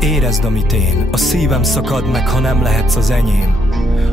érezd, amit én. A szívem szakad meg, ha nem lehetsz az enyém.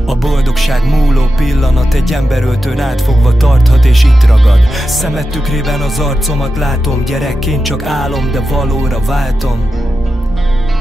A boldogság múló pillanat egy emberöltőn átfogva tarthat és itt ragad. Szemed tükrében az arcomat látom, gyerekként csak álom, de valóra váltom.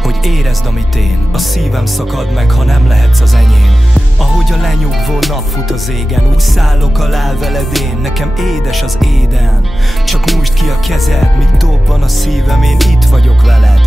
Hogy érezd, amit én, a szívem szakad meg, ha nem lehetsz az enyém. Ahogy a lenyugvó nap fut az égen Úgy szállok alá veled én. Nekem édes az éden. Csak nyújtsd ki a kezed Míg dobban a szívem Én itt vagyok veled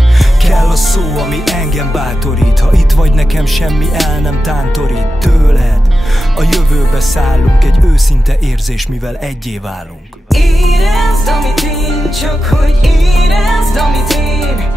Kell a szó, ami engem bátorít. Ha itt vagy nekem semmi el nem tántorít. Tőled a jövőbe szállunk Egy őszinte érzés, mivel egyé válunk. Érezd, amit én, csak hogy érezd, amit én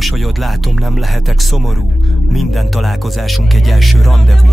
mosolyod látom, nem lehetek szomorú. Minden találkozásunk egy első rendezvú.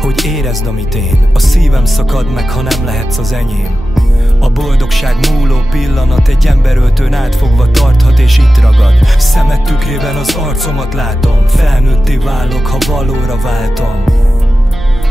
Hogy érezd, amit én. A szívem szakad meg, ha nem lehetsz az enyém. A boldogság múló pillanat egy emberöltőn átfogva tarthat és itt ragad. Szemed tükrében az arcomat látom. Felnőtté válok, ha valóra váltam.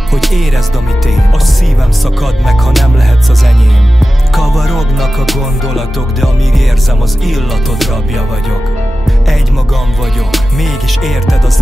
Hogy érezd, amit én. A szívem szakad meg, ha nem lehetsz az enyém. Kavarognak a gondolatok, de amíg érzem az illatod rabja vagyok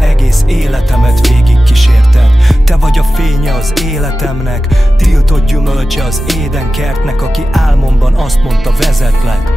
egész életemet végig kísérted. Te vagy a fénye az életemnek, tiltott gyümölcse az édenkertnek Aki álmomban azt mondta vezetlek,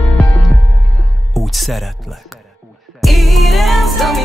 úgy szeretlek. Érezd, amit